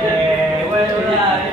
Eh, bueno, ya, eh,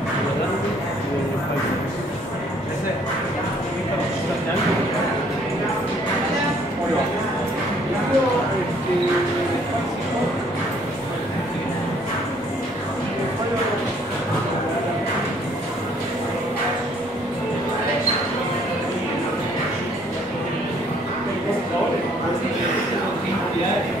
Yeah.